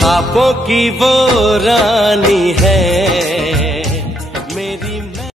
ख्वाबों की वो रानी है। मेरी मैं